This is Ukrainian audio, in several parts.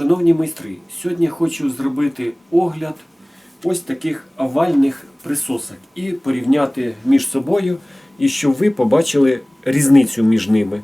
Шановні майстри, сьогодні хочу зробити огляд ось таких овальних присосок і порівняти між собою, і щоб ви побачили різницю між ними.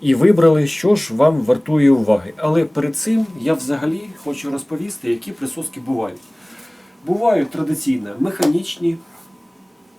І вибрали, що ж вам вартує уваги. Але перед цим я взагалі хочу розповісти, які присоски бувають. Бувають традиційно механічні,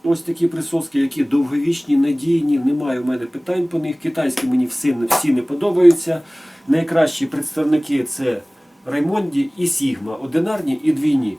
ось такі присоски, які довговічні, надійні, немає у мене питань по них. Китайські мені всі, всі не подобаються. Найкращі представники це Раймонді і Сігма, одинарні і двійні.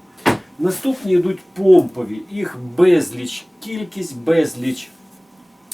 Наступні йдуть помпові, їх безліч, кількість, безліч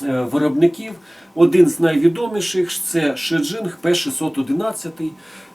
е, виробників. Один з найвідоміших це Шеджинг P611,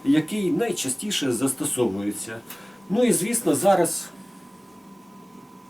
який найчастіше застосовується. Ну і звісно, зараз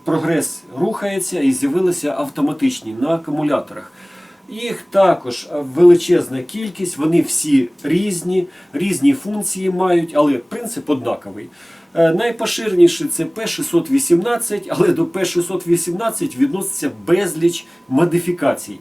прогрес рухається і з'явилися автоматичні на акумуляторах. Їх також величезна кількість, вони всі різні, різні функції мають, але принцип однаковий. Е, Найпоширеніше це P618, але до P618 відноситься безліч модифікацій.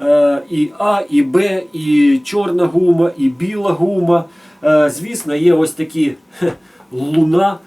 Е, І А, і Б, і чорна гума, і біла гума. Е, Звісно, є ось такі луна.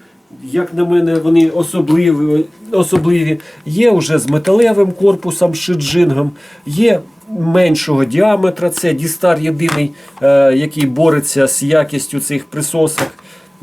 Як на мене, вони особливі. особливі. Є вже з металевим корпусом, шиджингом, є меншого діаметра. Це Дістар єдиний, е, який бореться з якістю цих присосок.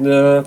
Е,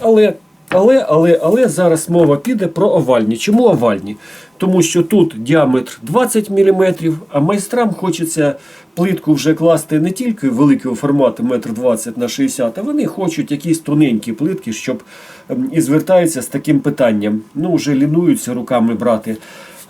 але, але, але, але зараз мова піде про овальні. Чому овальні? Тому що тут діаметр 20 мм, а майстрам хочеться плитку вже класти не тільки великого формату 1,20 на 60 а вони хочуть якісь тоненькі плитки, щоб ем, і звертаються з таким питанням. Ну, вже лінуються руками брати.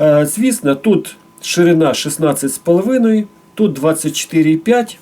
Е, Звісно, тут ширина 16,5, тут 24,5.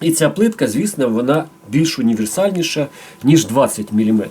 І ця плитка, звісно, вона більш універсальніша, ніж 20 мм.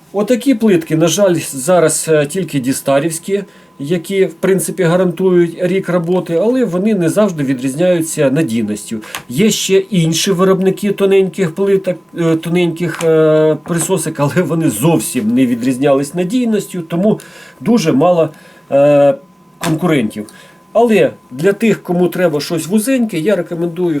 Отакі плитки, на жаль, зараз е, тільки дістарівські, які в принципі гарантують рік роботи, але вони не завжди відрізняються надійністю. Є ще інші виробники тоненьких плиток, е, тоненьких е, присосок, але вони зовсім не відрізнялись надійністю, тому дуже мало е, конкурентів. Але для тих, кому треба щось вузеньке, я рекомендую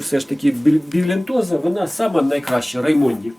все ж таки білентоза, вона сама найкраща Раймонді.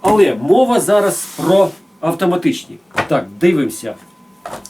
Але мова зараз про автоматичні. Так, дивимося.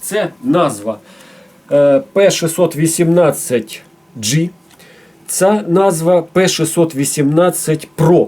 Це назва е, P618G. Це назва P618 Pro.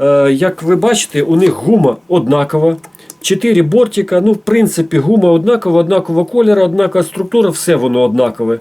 Е, Як ви бачите, у них гума однакова. Чотири бортика. Ну, в принципі, гума однакова, однакова кольора, однакова структура, все воно однакове.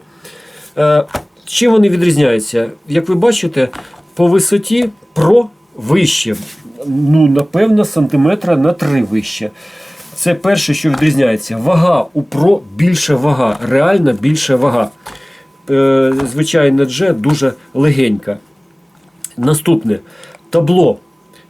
Е, Чим вони відрізняються? Як ви бачите, по висоті Pro вище. Ну, напевно, сантиметра на 3 вище. Це перше, що відрізняється. Вага у Pro більша вага, реально більша вага. Е, Звичайно, G дуже легенька. Наступне табло.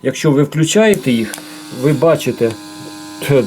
Якщо ви включаєте їх, ви бачите,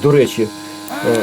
до речі, е,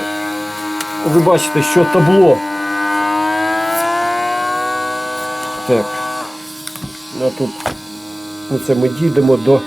ви бачите, що табло. Так. А тут ну, це ми дійдемо до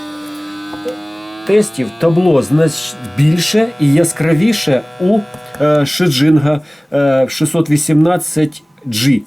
тестів. Табло значно більше і яскравіше у е, Шеджинга е, 618G.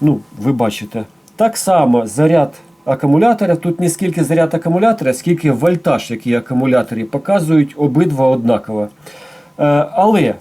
Ну, ви бачите. Так само заряд акумулятора. Тут не скільки заряд акумулятора, скільки вольтаж, який акумуляторі показують обидва однаково. Е, але,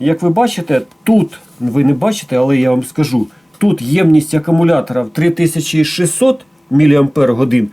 як ви бачите, тут, ви не бачите, але я вам скажу, тут ємність акумулятора в 3600 мАч,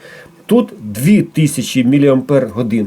тут 2000 мАч.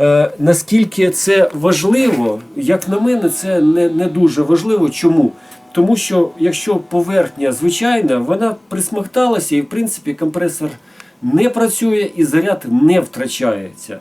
Е, наскільки це важливо, як на мене, це не, не дуже важливо. Чому? Тому що якщо поверхня звичайна, вона присмокталася і в принципі компресор не працює і заряд не втрачається.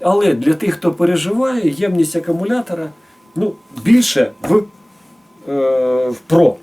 Але для тих, хто переживає, ємність акумулятора ну, більше в, е, в Pro.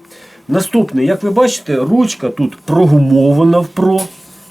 Наступне, як ви бачите, ручка тут прогумована в Pro.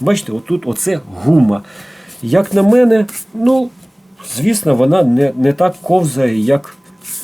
Бачите, отут оце гума. Як на мене, ну, звісно, вона не, не так ковзає, як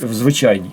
в звичайній.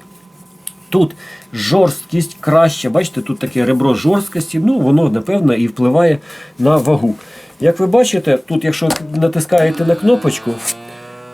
Тут жорсткість краща. Бачите, тут таке ребро жорсткості, ну воно, напевно, і впливає на вагу. Як ви бачите, тут, якщо натискаєте на кнопочку,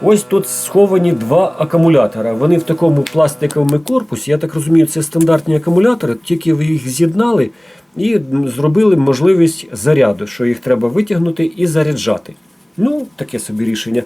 ось тут сховані два акумулятора. Вони в такому пластиковому корпусі. Я так розумію, це стандартні акумулятори, тільки ви їх з'єднали і зробили можливість заряду, що їх треба витягнути і заряджати. Ну, таке собі рішення.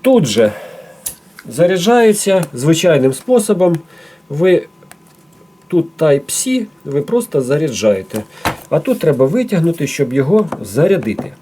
Тут же заряджається звичайним способом. Ви тут Type-C, ви просто заряджаєте. А тут треба витягнути, щоб його зарядити.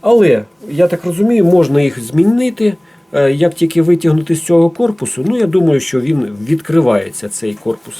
Але, я так розумію, можна їх змінити. Е, Як тільки витягнути з цього корпусу, ну я думаю, що він відкривається, цей корпус.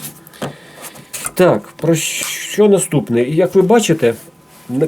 Так, про що наступне? Як ви бачите,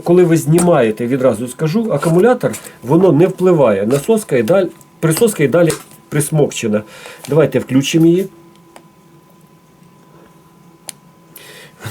коли ви знімаєте, відразу скажу, акумулятор воно не впливає. Насоска і далі, присоска і далі присмокчена. Давайте включимо її.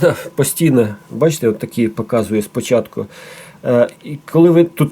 Вона постійно, бачите, от такі показує спочатку. Е, І коли ви тут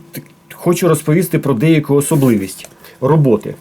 хочу розповісти про деяку особливість роботи.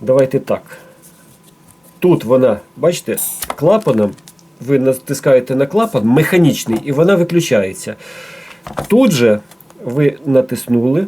Давайте так. Тут вона, бачите, клапаном, ви натискаєте на клапан механічний і вона виключається. Тут же ви натиснули,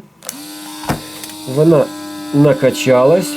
вона накачалась.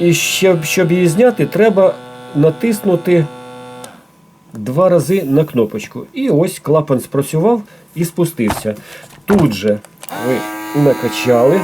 І щоб, щоб її зняти, треба натиснути два рази на кнопочку. І ось клапан спрацював і спустився. Тут же ви накачали.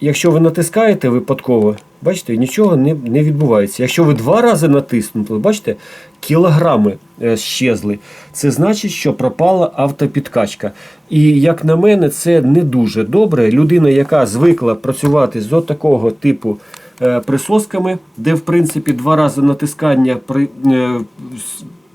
Якщо ви натискаєте випадково, бачите, нічого не, не відбувається. Якщо ви два рази натиснули, бачите, кілограми е, щезли. Це значить, що пропала автопідкачка. І як на мене, це не дуже добре. Людина, яка звикла працювати з такого типу е, присосками, де в принципі два рази натискання при, е,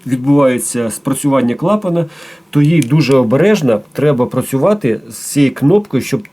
відбувається спрацювання клапана, то їй дуже обережно треба працювати з цією кнопкою, щоб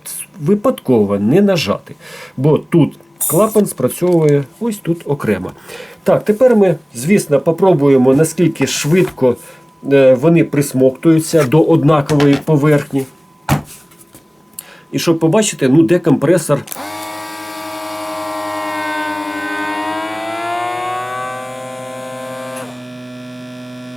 випадково не нажати. Бо тут клапан спрацьовує ось тут окремо. Так, тепер ми, звісно, попробуємо, наскільки швидко е, вони присмоктуються до однакової поверхні. І щоб побачити, ну, де компресор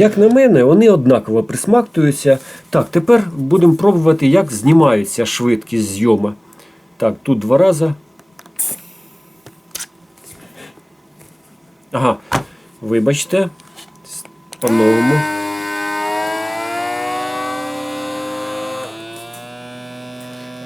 Як на мене, вони однаково присмактуються. Так, тепер будемо пробувати, як знімається швидкість зйома. Так, тут два рази. Ага, вибачте. По-новому.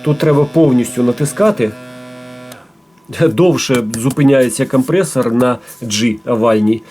Тут треба повністю натискати. Довше зупиняється компресор на G овальній.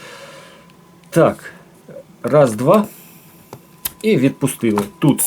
Так. Раз, два. І відпустили. Тут.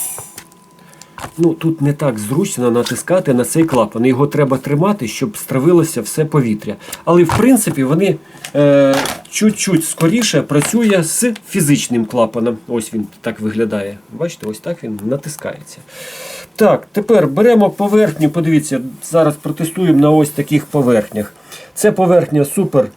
Ну, тут не так зручно натискати на цей клапан. Його треба тримати, щоб стравилося все повітря. Але в принципі вони е, чуть-чуть скоріше працює з фізичним клапаном. Ось він так виглядає. Бачите, ось так він натискається. Так, тепер беремо поверхню. Подивіться, зараз протестуємо на ось таких поверхнях. Це поверхня супер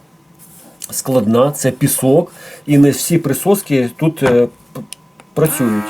складна, це пісок, і не всі присоски тут е, працюють.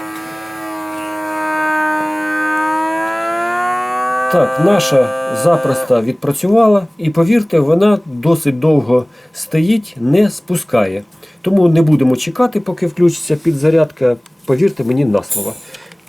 Так, наша запросто відпрацювала, і повірте, вона досить довго стоїть, не спускає. Тому не будемо чекати, поки включиться підзарядка. Повірте мені на слово.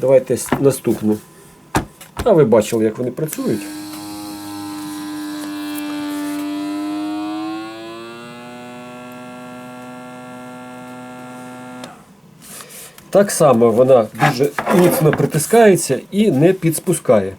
Давайте наступну. А ви бачили, як вони працюють. Так само вона дуже міцно притискається і не підспускає.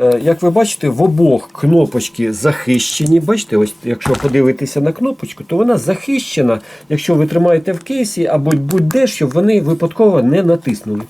Е, Як ви бачите, в обох кнопочки захищені. Бачите, ось якщо подивитися на кнопочку, то вона захищена, якщо ви тримаєте в кейсі або будь-де, щоб вони випадково не натиснули.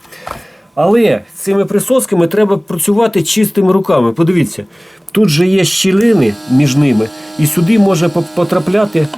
Але цими присосками треба працювати чистими руками. Подивіться, тут же є щілини між ними, і сюди може потрапляти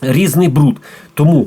різний бруд. Тому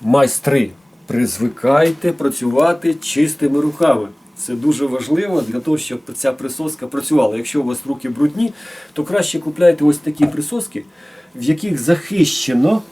майстри, призвикайте працювати чистими руками. Це дуже важливо для того, щоб ця присоска працювала. Якщо у вас руки брудні, то краще купляйте ось такі присоски, в яких захищено.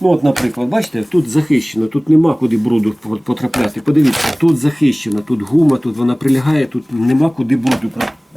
Ну, от, наприклад, бачите, тут захищено, тут нема куди бруду потрапляти. Подивіться, тут захищено, тут гума, тут вона прилягає, тут нема куди бруду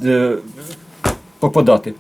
е, попадати.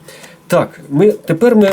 Так, ми, тепер ми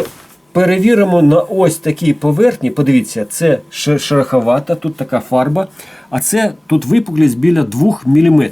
перевіримо на ось такій поверхні. Подивіться, це шероховата, тут така фарба, а це тут випуклість біля 2 мм.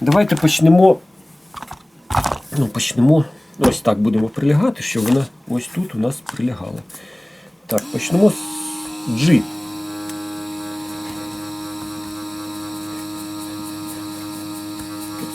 Давайте почнемо. Ну, почнемо. Ось так будемо прилягати, щоб вона ось тут у нас прилягала. Так, почнемо з G.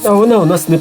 А вона у нас не,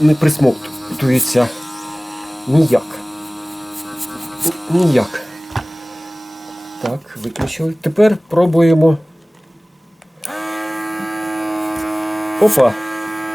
не присмоктується ніяк. Ніяк. Так, виключили. Тепер пробуємо. Опа!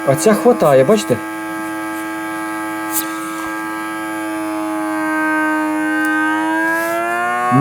А ця хватає, бачите?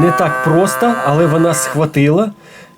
Не так просто, але вона схватила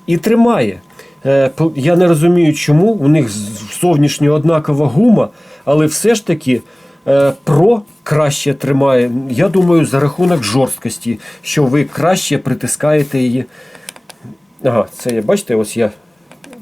і тримає. Е, Я не розумію, чому. У них зовнішньо однакова гума, але все ж таки про краще тримає. Я думаю, за рахунок жорсткості, що ви краще притискаєте її. Ага, це я бачите, ось я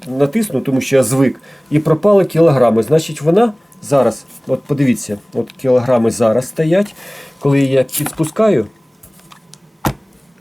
натисну, тому що я звик. І пропали кілограми. Значить, вона зараз, от подивіться, от кілограми зараз стоять. Коли я підспускаю,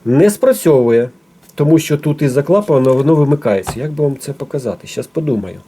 не спрацьовує, тому що тут із заклапано воно вимикається. Як би вам це показати? Зараз подумаю.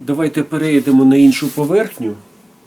Давайте перейдемо на іншу поверхню.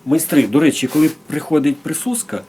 Майстри, до речі, коли приходить присоска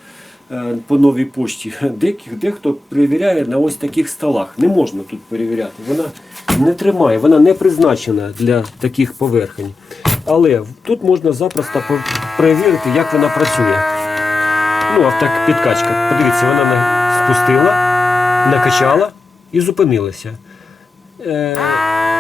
е, по новій пошті, деяких, дехто перевіряє на ось таких столах. Не можна тут перевіряти. Вона не тримає, вона не призначена для таких поверхень. Але тут можна запросто перевірити, як вона працює. Ну, автопідкачка. Подивіться, вона на- спустила, накачала і зупинилася. Е,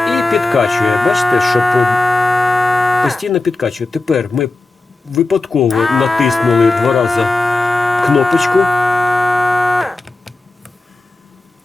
і підкачує. Бачите, щоб е, постійно підкачує. Тепер ми випадково натиснули два рази кнопочку.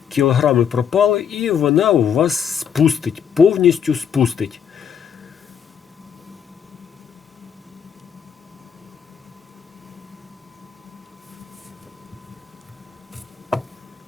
Кілограми пропали, і вона у вас спустить, повністю спустить.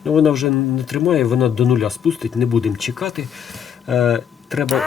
Ну, вона вже не тримає, вона до нуля спустить, не будемо чекати. Е, треба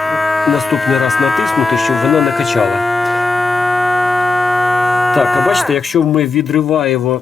наступний раз натиснути, щоб вона накачала. Так, а бачите, якщо ми відриваємо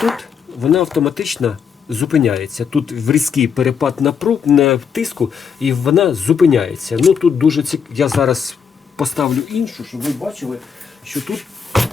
тут, вона автоматично зупиняється. Тут в різкий перепад напру... на тиску, і вона зупиняється. Ну тут дуже цік... Я зараз поставлю іншу, щоб ви бачили, що тут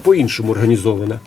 по-іншому організовано.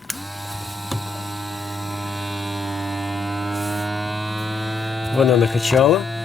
Вона накачала.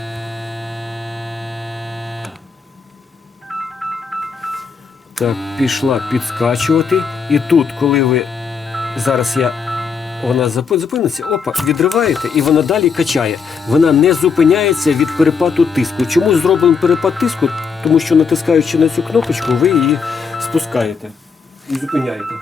Так, пішла підскачувати. І тут, коли ви зараз я вона зупиниться, опа, відриваєте, і вона далі качає. Вона не зупиняється від перепаду тиску. Чому зроблений перепад тиску? Тому що натискаючи на цю кнопочку, ви її спускаєте і зупиняєте.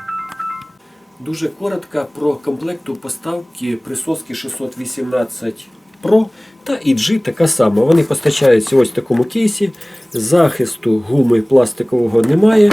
Дуже коротко про комплекту поставки присоски 618 Pro та EG така сама. Вони постачаються ось в такому кейсі. Захисту гуми пластикового немає.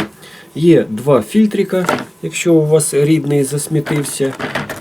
Є два фільтрика, якщо у вас рідний засмітився.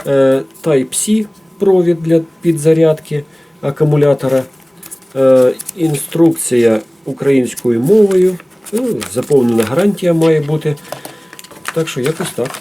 Е, Type-C провід для підзарядки акумулятора. Е, Інструкція українською мовою. Ну, Заповнена гарантія має бути. Так що якось так.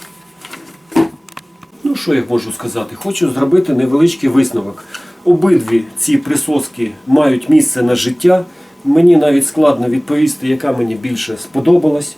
Ну, що я можу сказати? Хочу зробити невеличкий висновок. Обидві ці присоски мають місце на життя. Мені навіть складно відповісти, яка мені більше сподобалась.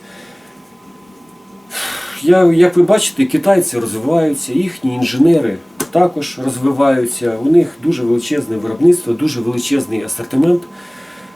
Я, як ви бачите, китайці розвиваються, їхні інженери також розвиваються. У них дуже величезне виробництво, дуже величезний асортимент.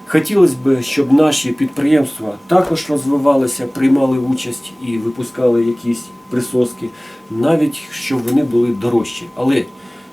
Хотілося б, щоб наші підприємства також розвивалися, приймали участь і випускали якісь присоски, навіть щоб вони були дорожчі. Але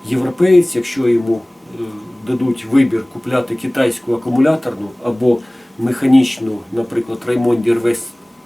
європеєць, якщо йому е, дадуть вибір купляти китайську акумуляторну або механічну, наприклад, Raymond RV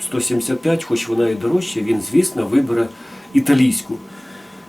175, хоч вона і дорожча, він, звісно, вибере італійську.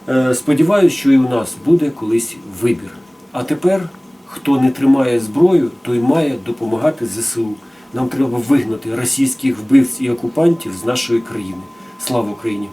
Е, Сподіваюсь, що і у нас буде колись вибір. А тепер, хто не тримає зброю, той має допомагати ЗСУ. Нам треба вигнати російських вбивць і окупантів з нашої країни. Слава Україні!